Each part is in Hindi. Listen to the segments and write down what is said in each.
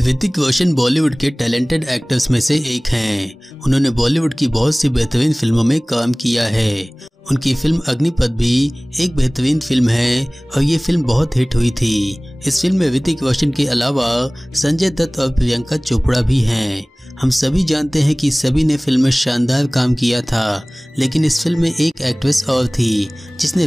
ऋतिक रोशन बॉलीवुड के टैलेंटेड एक्टर्स में से एक हैं। उन्होंने बॉलीवुड की बहुत सी बेहतरीन फ़िल्मों में काम किया है। उनकी फ़िल्म अग्निपथ भी एक बेहतरीन फ़िल्म है और ये फ़िल्म बहुत हिट हुई थी। इस फ़िल्म में ऋतिक रोशन के अलावा संजय दत्त और प्रियंका चोपड़ा भी हैं। हम सभी जानते हैं कि सभी ने फ़िल्म में शानदार काम किया था, लेकिन इस फ़िल्म में एक एक्ट्रेस और थी, जिसने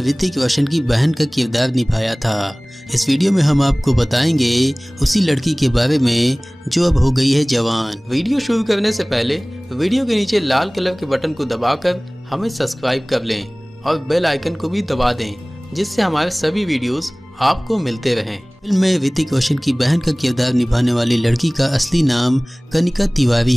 ऋतिक रोशन की बहन का किरदार निभाया था। इस वीडियो में हम आपको बताएँगे उसी लड़की के बारे में जो अब हो गई है जवान। वीडियो शुरू करने से पहले वीडियो के नीचे लाल कलर के बटन को दबाकर हमें सब्सक्राइब कर लें और बेल आइकन को भी दबा दें, जिससे हमारे सभी वीडियोस आपको मिलते रहें। फ़िल्म में ऋतिक रोशन की बहन का किरदार निभाने वाली लड़की का असली नाम कनिका तिवारी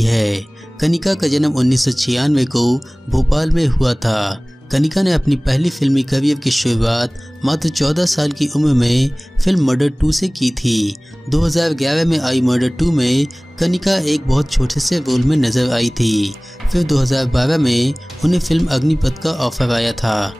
है। कनिका का जन्म उन्नीस सौ छियानवे को भोपाल में हुआ था। कनिका ने अपनी पहली फिल्मी करियर की शुरुआत मात्र 14 साल की उम्र में फ़िल्म मर्डर 2 से की थी। 2011 में आई मर्डर 2 में कनिका एक बहुत छोटे से रोल में नज़र आई थी। फिर 2012 में उन्हें फ़िल्म अग्निपथ का ऑफ़र आया था।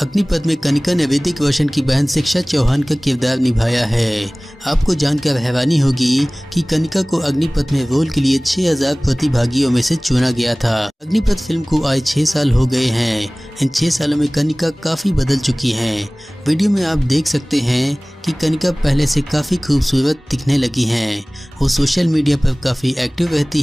अग्निपथ में कनिका ने वैदिक रोशन की बहन शिक्षा चौहान का किरदार निभाया है। आपको जानकर हैरानी होगी कि कनिका को अग्निपथ में रोल के लिए 6000 प्रतिभागियों में से चुना गया था। अग्निपथ फ़िल्म को आए छह साल हो गए हैं। इन छह सालों में कनिका काफ़ी बदल चुकी हैं। वीडियो में आप देख सकते हैं कि कनिका पहले से काफ़ी खूबसूरत दिखने लगी हैं। वो सोशल मीडिया पर काफ़ी एक्टिव रहती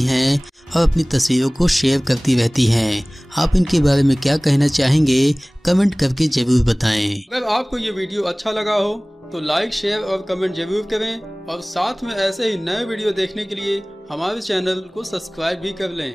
हैं और अपनी तस्वीरों को शेयर करती रहती हैं। आप इनके बारे में क्या कहना चाहेंगे, कमेंट करके ज़रूर बताएँ। अगर आपको ये वीडियो अच्छा लगा हो तो लाइक शेयर और कमेंट ज़रूर करें। और साथ में ऐसे ही नए वीडियो देखने के लिए हमारे चैनल को सब्सक्राइब भी कर लें।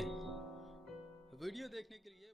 वीडियो देखने के लिए